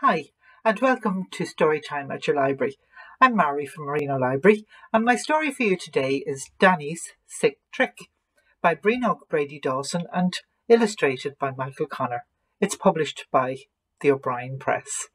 Hi, and welcome to Storytime at your library. I'm Mary from Marino Library, and my story for you today is Danny's Sick Trick by Brianóg Brady Dawson and illustrated by Michael Connor. It's published by the O'Brien Press.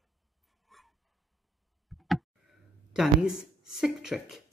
Danny's Sick Trick.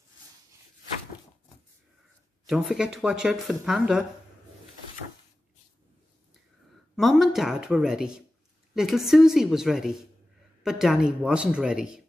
Don't forget to watch out for the panda. Mum and Dad were ready. Little Susie was ready. But Danny wasn't ready.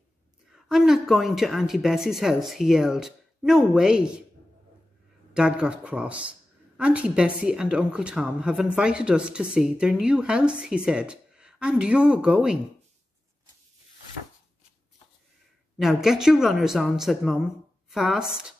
I'm not going to Auntie Bessie's house, he yelled. No way. Dad got cross. Auntie Bessie and Uncle Tom have invited us to see their new house, he said, and you're going. Now get your runners on, said Mum. Fast.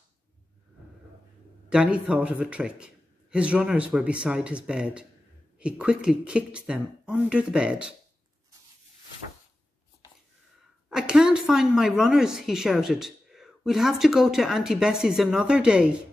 Danny thought of a trick. His runners were beside his bed. He quickly kicked them under the bed. I can't find my runners, he shouted. We'll have to go to Auntie Bessie's another day.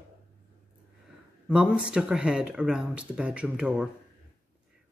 Mum stuck her head around the bedroom door.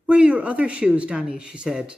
Where are your other shoes, Danny? she said.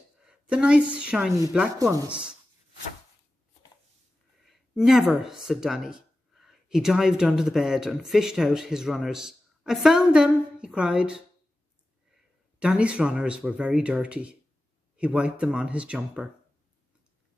The nice shiny black ones. Never, said Danny. He dived under the bed and fished out his runners. I found them, he cried. Danny's runners were very dirty. He wiped them on his jumper.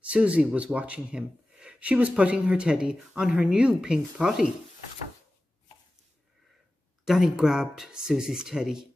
Susie was watching him. She was putting her teddy on her new pink potty. Danny grabbed Susie's teddy.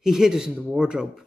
He hid it in the wardrobe.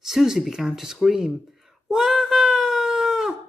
Susie began to scream. Wah!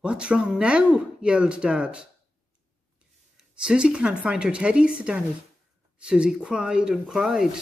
What's wrong now? yelled Dad. Susie can't find her teddy, said Danny. Susie cried and cried.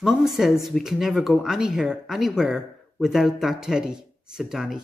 Mum says we can never go anywhere, anywhere without that teddy, said Danny.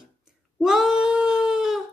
Wah!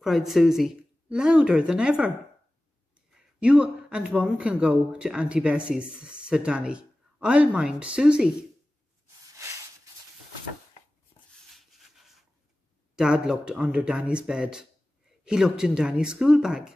cried Susie, louder than ever. You and Mum can go to Auntie Bessie's, said Danny. I'll mind Susie. Dad looked under Danny's bed. He looked in Danny's school bag.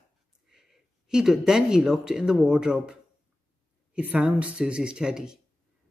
He then he looked in the wardrobe. He found Susie's teddy.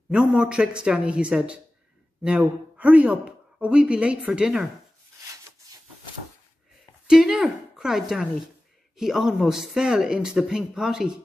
No more tricks, Danny, he said. Now hurry up, or we'll be late for dinner. Dinner, cried Danny. He almost fell into the pink potty.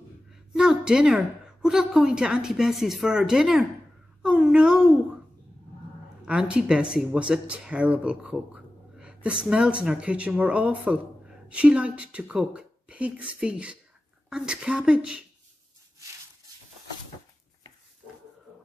Not dinner. We're not going to Auntie Bessie's for our dinner. Oh no. Auntie Bessie was a terrible cook. The smells in her kitchen were awful. She liked to cook pig's feet and cabbage.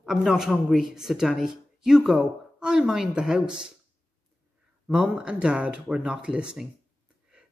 I'm not hungry, said Danny. You go, I'll mind the house. Mum and Dad were not listening.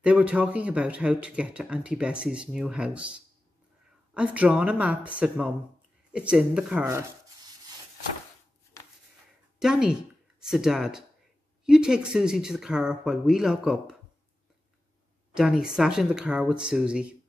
They were talking about how to get to Auntie Bessie's new house. I've drawn a map, said Mum. It's in the car. Danny, said Dad, you take Susie to the car while we lock up. Danny sat in the car with Susie.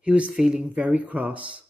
He was feeling very cross.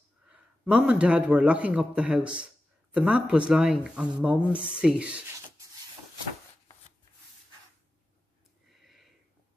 Mum and Dad were locking up the house. The map was lying on Mum's seat.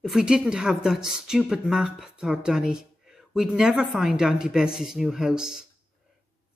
If we didn't have that stupid map, thought Danny, we'd never find Auntie Bessie's new house.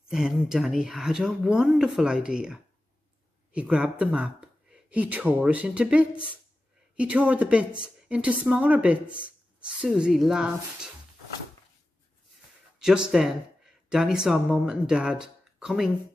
Then Danny had a wonderful idea. He grabbed the map. He tore it into bits. He tore the bits into smaller bits. Susie laughed. Just then, Danny saw Mum and Dad coming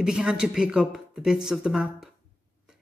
he began to pick up the bits of the map.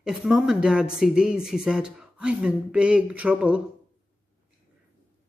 If Mum and Dad see these, he said, I'm in big trouble.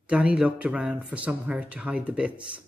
Danny looked around for somewhere to hide the bits.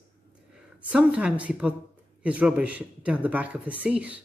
Sometimes he put his rubbish down the back of his seat.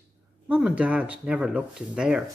Mum and Dad never looked in there.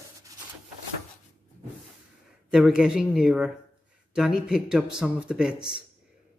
They were getting nearer. Danny picked up some of the bits.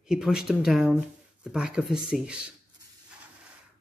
He pushed them down the back of his seat.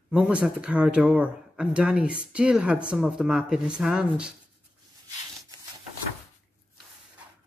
Mum was at the car door and Danny still had some of the map in his hand.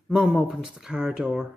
Mum opened the car door.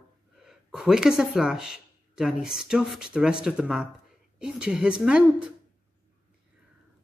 Quick as a flash, Danny stuffed the rest of the map into his mouth.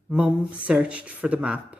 Mum searched for the map.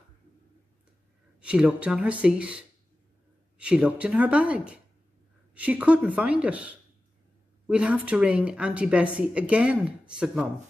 She looked on her seat. She looked in her bag. She couldn't find it. We'll have to ring Auntie Bessie again, said Mum.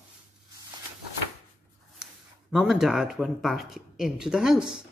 Mum and Dad went back into the house.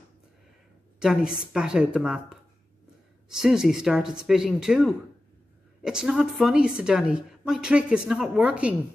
Danny spat out the map. Susie started spitting too. It's not funny, said Danny. My trick is not working.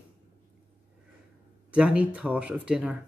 Danny thought of dinner.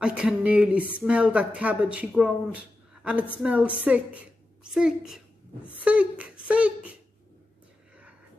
I can nearly smell that cabbage, he groaned, and it smells sick, sick, sick, sick.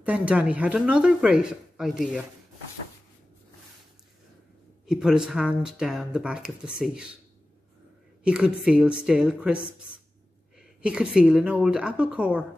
Then Danny had another great idea. He put his hand down the back of the seat. He could feel stale crisps. He could feel an old apple core.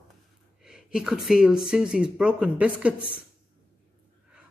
He could feel Susie's broken biscuits.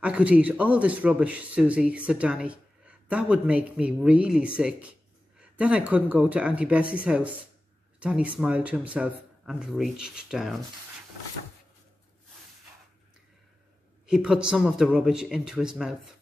I could eat all this rubbish, Susie, said Danny. That would make me really sick. Then I couldn't go to Auntie Bessie's house. Danny smiled to himself and reached down. He put some of the rubbish into his mouth.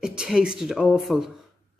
It tasted awful.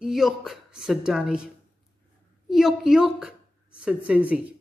Yuck, said Danny. Yuck, yuck, said Susie.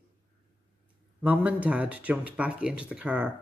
Mum and Dad jumped back into the car.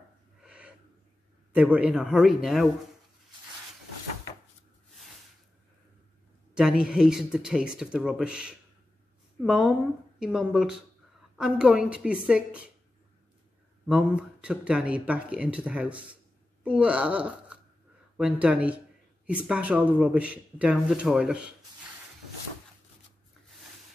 They were in a hurry now. Danny hated the taste of the rubbish. Mum, he mumbled, I'm going to be sick. Mum took Danny back into the house. Blah, went Danny. He spat all the rubbish down the toilet.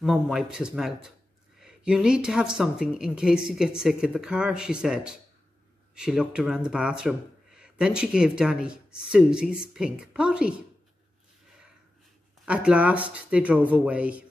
Mum wiped his mouth. You need to have something in case you get sick in the car, she said. She looked around the bathroom. Then she gave Danny Susie's pink potty. At last they drove away.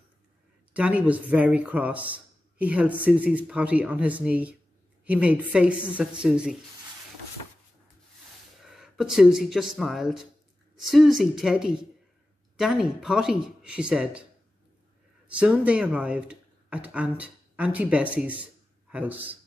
Danny was very cross. He held Susie's potty on his knee. He made faces at Susie. But Susie just smiled. Susie, Teddy, Danny, potty, she said. Soon they arrived at Aunt Auntie Bessie's house.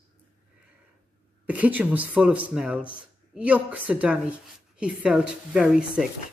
The kitchen was full of smells. Yuck, said Danny. He felt very sick.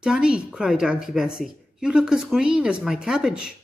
Danny, cried Auntie Bessie, you look as green as my cabbage.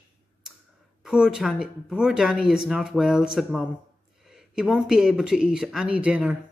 Poor Danny, poor Danny is not well, said Mum. He won't be able to eat any dinner.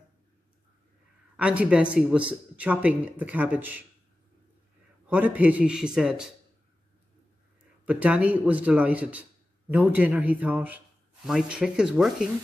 Auntie Bessie was chopping the cabbage. What a pity, she said. But Danny was delighted. No dinner, he thought. My trick is working.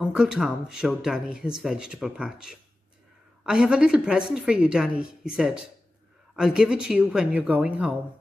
Uncle Tom showed Danny his vegetable patch. I have a little present for you, Danny, he said. I'll give it to you when you're going home.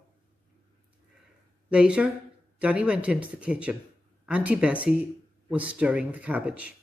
Later, Danny went into the kitchen. Auntie Bessie was stirring the cabbage.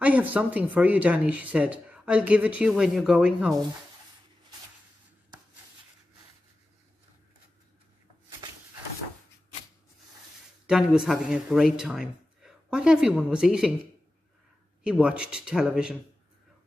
I have something for you, Danny, she said. I'll give it to you when you're going home. Danny was having a great time. While everyone was eating, he watched television.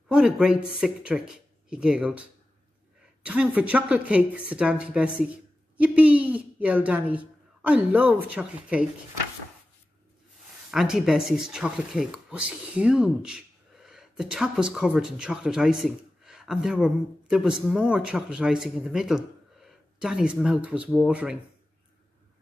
What a great sick trick, he giggled. Time for chocolate cake, said Auntie Bessie. Yippee, yelled Danny. I love chocolate cake. Auntie Bessie's chocolate cake was huge. The top was covered in chocolate icing, and there were there was more chocolate icing in the middle. Danny's mouth was watering.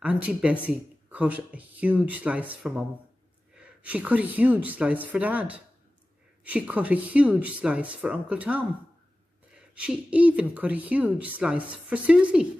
Auntie Bessie cut a huge slice for Mum. She cut a huge slice for Dad. She cut a huge slice for Uncle Tom. She even cut a huge slice for Susie.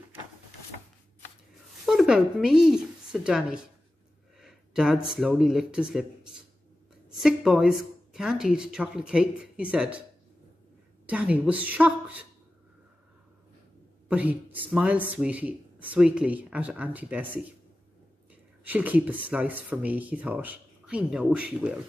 What about me? said Danny. Dad slowly licked his lips. Sick boys can't eat chocolate cake, he said. Danny was shocked. But he smiled sweetie, sweetly at Auntie Bessie. She'll keep a slice for me, he thought. I know she will.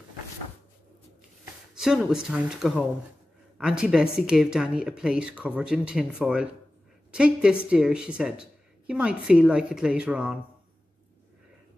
Soon it was time to go home. Auntie Bessie gave Danny a plate covered in tin foil. Take this, dear, she said. You might feel like it later on.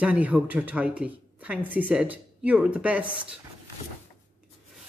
Danny hugged her tightly. Thanks, he said. You're the best.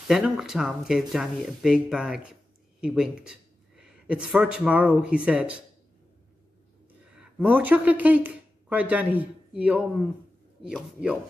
Then Uncle Tom gave Danny a big bag. He winked. It's for tomorrow, he said. More chocolate cake, cried Danny. Yum, yum, yum.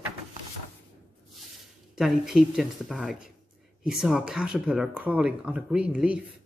Danny peeped into the bag. He saw a caterpillar crawling on a green leaf.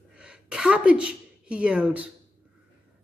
Cabbage, he yelled.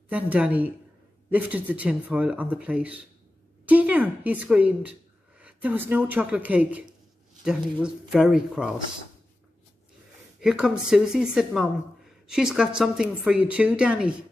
Then Danny lifted the tinfoil on the plate. Dinner, he screamed. There was no chocolate cake. Danny was very cross. Here comes Susie, said Mum. She's got something for you too, Danny.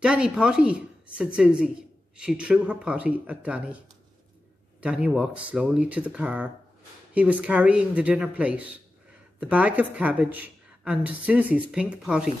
Danny Potty, said Susie. She threw her potty at Danny. Danny walked slowly to the car. He was carrying the dinner plate, the bag of cabbage, and Susie's pink potty.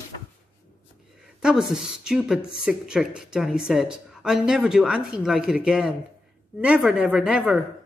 That was a stupid, sick trick, Danny said. I'll never do anything like it again. Never, never, never.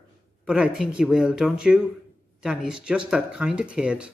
But I think he will, don't you? Danny's just that kind of kid.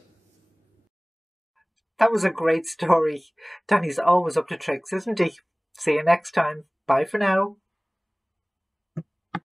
That was a great story. Danny's always up to tricks, isn't he? See you next time. Bye for now.